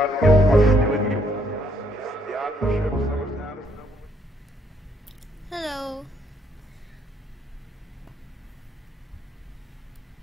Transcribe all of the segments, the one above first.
Hello!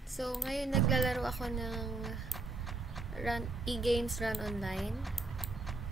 So, ngayon naglalaro ako ng run, e-games run online.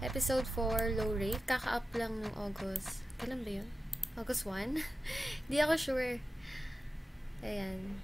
Episode 4, low rate. Kaka-up lang nung August. Kailan ba yun? August 1? Di ako sure. Ayan.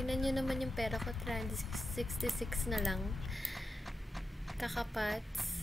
Tingnan nyo naman yung pera ko, 366 na lang. Kakapats.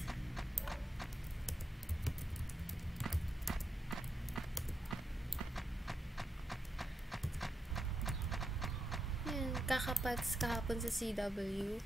Yan, kakapats kahapon sa CW.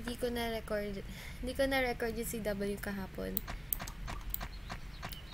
Hindi ko na record. Hindi ko na record yung CW kahapon.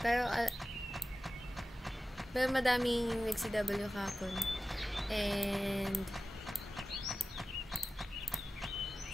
Pero, ah, pero madaming nag-CW kahapon. And,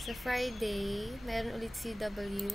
sa Friday, meron ulit CW.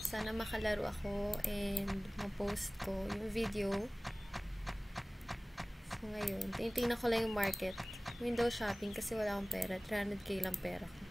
Sana makalaro ako and ma-post ko yung video. So, ngayon, tinitingnan ko lang yung market. Window shopping kasi wala akong pera. 300k lang pera ko.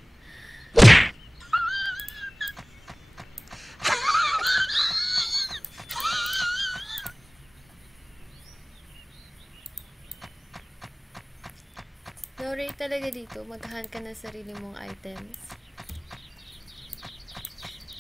Low rate talaga dito. Maghahan ka ng sarili mong items.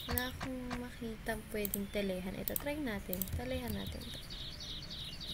Wala akong makita pwedeng telehan. Ito, try natin. Telehan natin to.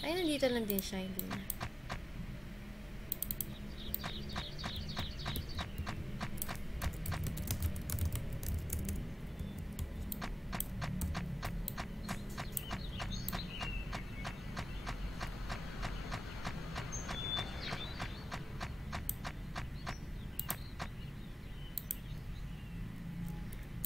Ay, nandito lang din siya. Hindi na.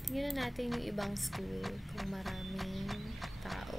Tingnan natin yung ibang school kung maraming tao.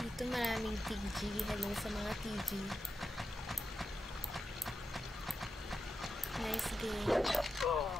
Dito maraming TG. Hello sa mga TG. Nice game.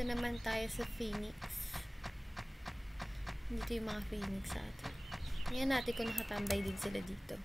Ito naman tayo sa Phoenix. Dito yung mga Phoenix sa atin. Ngayon natin kung nakatambay din sila dito.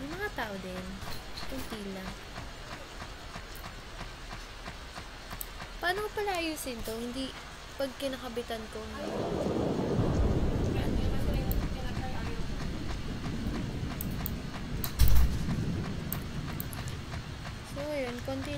May mga tao din. Kunti lang. Paano pala ayusin to? Hindi, pag kinakabitan ko, So,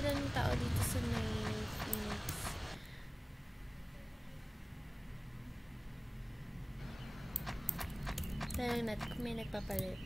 lang yung tao dito sa may Phoenix. Tanong natin kung may nagpapalit.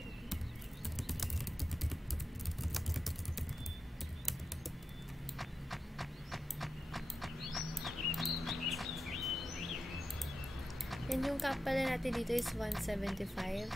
And yung cap pala natin dito is 175.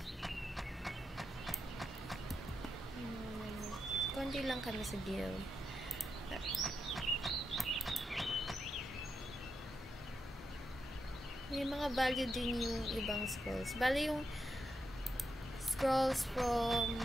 Hmm, konti lang kami sa guild. May mga value din yung ibang scrolls. Bali yung scrolls from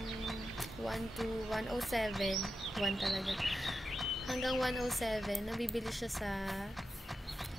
1 to 107. 1 talaga. Hanggang 107, nabibili siya sa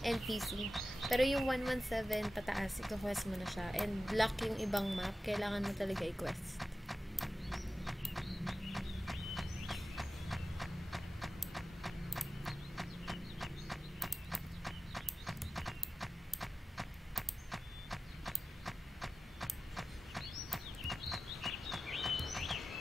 NPC. Pero yung 117 pataas, i-quest mo na siya. And block yung ibang map, kailangan mo talaga i-quest.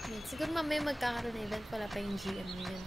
Yan. Mamaya magkakaroon na event pala pa yung GM yun.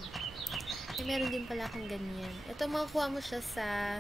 Eh, meron din pala akong ganyan. Ito, makukuha mo siya sa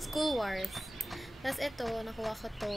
School Wars. Tapos ito, nakuha ko to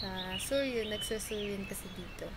sa Suryun. Nagsusuryun kasi dito.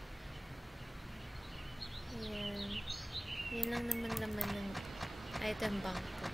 Ayan. Yan lang naman laman ng item bank ko.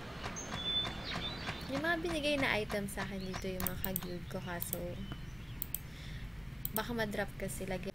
Yung mga binigay na item sa akin dito, yung mga ka-guild ko. Kaso, baka ma-drop kasi lagi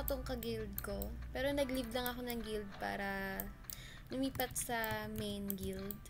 ko tong ka-guild ko. Pero nag-leave lang ako ng guild para lumipat sa main guild.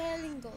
Selling gold.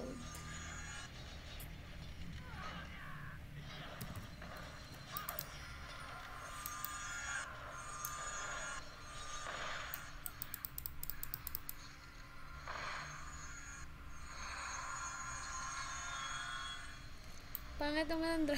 Pangit naman ang.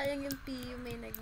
Sayang yung PU may nag